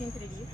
Всім привіт!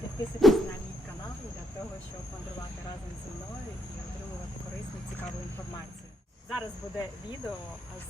Підписуйтесь на мій канал для того, щоб мандрувати разом зі мною і отримувати корисну цікаву інформацію. Зараз буде відео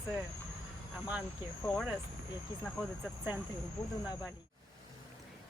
з Monkey Forest, який знаходиться в центрі Убуду на Балі.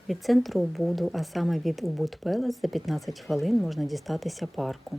Від центру Убуду, а саме від Убуд Пелес, за 15 хвилин можна дістатися парку.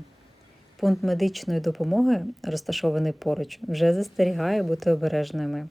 Пункт медичної допомоги, розташований поруч, вже застерігає бути обережними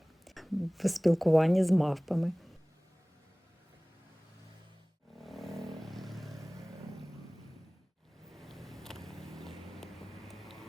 в спілкуванні з мавпами.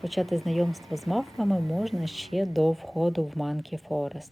Почати знайомство з мавпами можна ще до входу в Monkey Forest.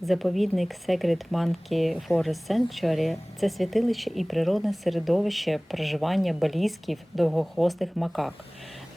Заповідник Secret Monkey Forest Sanctuary – це святилище і природне середовище проживання балійських довгохвостих макак,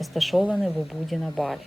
розташоване в Убуді на Балі.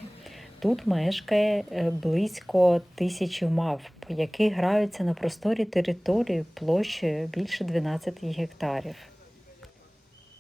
Тут мешкає е, близько тисячі мавп, які граються на просторі території площею більше 12 гектарів.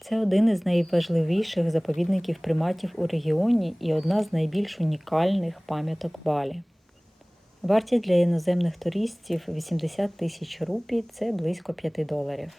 Це один із найважливіших заповідників приматів у регіоні і одна з найбільш унікальних пам'яток Балі. Вартість для іноземних туристів 80 тисяч рупій це близько 5 доларів.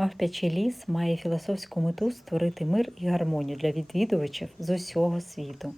Мавпячий ліс має філософську мету створити мир і гармонію для відвідувачів з усього світу.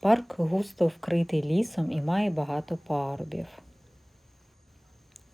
Парк густо вкритий лісом і має багато парубів.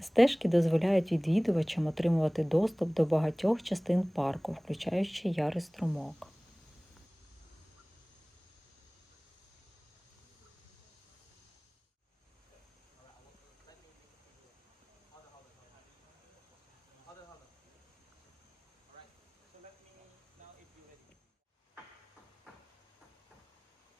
Стежки дозволяють відвідувачам отримувати доступ до багатьох частин парку, включаючи яри струмок.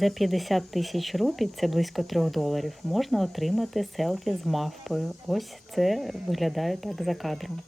За 50 тисяч рупій, це близько 3 доларів, можна отримати селфі з мавпою. Ось це виглядає так за кадром.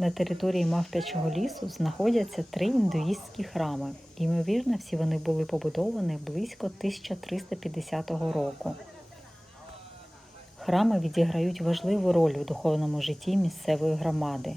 На території мавпячого лісу знаходяться три індуїстські храми. Ймовірно, всі вони були побудовані близько 1350 року. Храми відіграють важливу роль у духовному житті місцевої громади,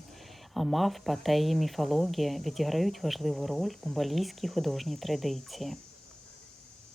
а мавпа та її міфологія відіграють важливу роль у балійській художній традиції.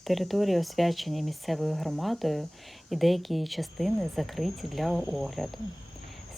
Території освячені місцевою громадою і деякі її частини закриті для огляду.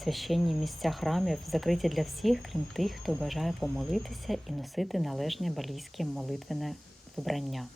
Священні місця храмів закриті для всіх, крім тих, хто бажає помолитися і носити належне балійське молитвене вбрання.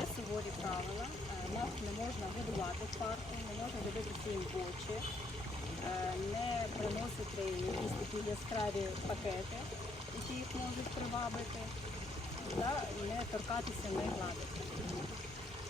Є суворі правила. Е, Мав не можна годувати парку, не можна дивитися їм в очі, е, не приносити якісь такі яскраві пакети, які їх можуть привабити, та не торкатися, не гладити.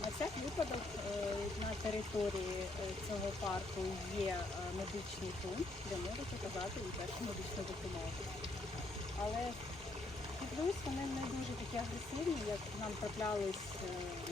На всяк випадок е, на території е, цього парку є медичний пункт, де можуть оказати і першу медичну допомогу. Але плюс вони не дуже такі агресивні, як нам траплялись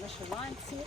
на шиванці.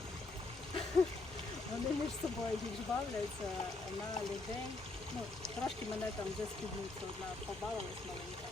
Вони між собою більш бавляться на людей. Ну, трошки мене там вже спідниця одна побавилась маленька.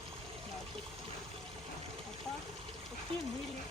А так, такі милі,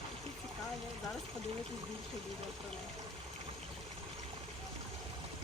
такі цікаві. Зараз подивитись більше відео про них.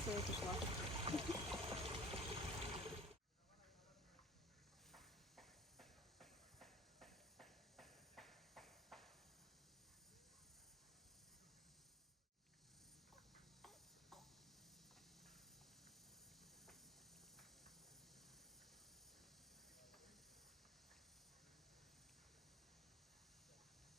Все, я пішла.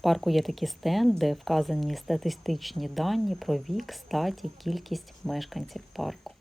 Парку є такі стенд, де вказані статистичні дані про вік, статі, кількість мешканців парку.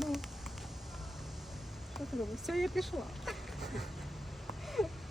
Ну, що ти робиш? Все, я пішла.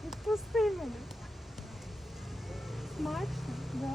Відпусти мене. Смачно, да?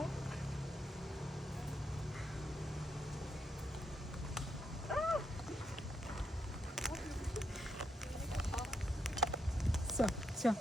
Все, все,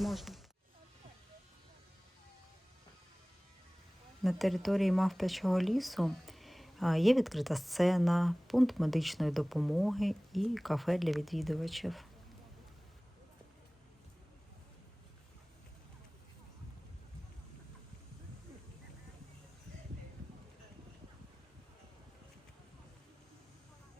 можна. На території мавпячого лісу Є відкрита сцена, пункт медичної допомоги і кафе для відвідувачів.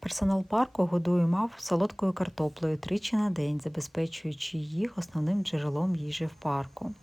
Персонал парку годує мав солодкою картоплею тричі на день, забезпечуючи їх основним джерелом їжі в парку.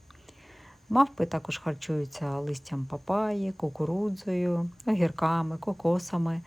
Мавпи також харчуються листям папаї, кукурудзою, огірками, кокосами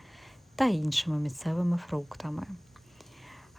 та іншими місцевими фруктами.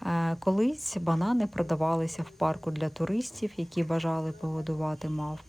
Е, Колись банани продавалися в парку для туристів, які бажали погодувати мавп.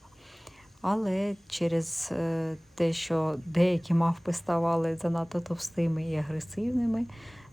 Але через е, те, що деякі мавпи ставали занадто товстими і агресивними,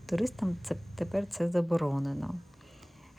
туристам це тепер це заборонено.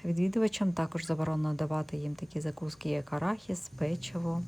Відвідувачам також заборонено давати їм такі закуски, як арахіс, печиво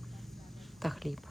та хліб.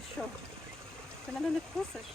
Ну що, ти мене не вкусиш?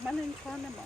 У мене нічого нема.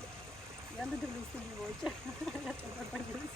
Я не дивлюсь тобі в очі. Я тебе боюсь.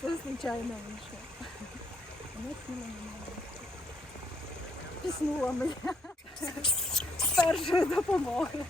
Це случайно вийшло. Вона сіла мене. Піснула мене. З першої допомоги.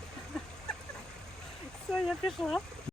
Все, я пішла.